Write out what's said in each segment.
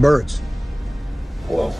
Birds. Whoa.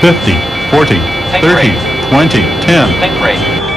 50, 40, 30, 20, 10.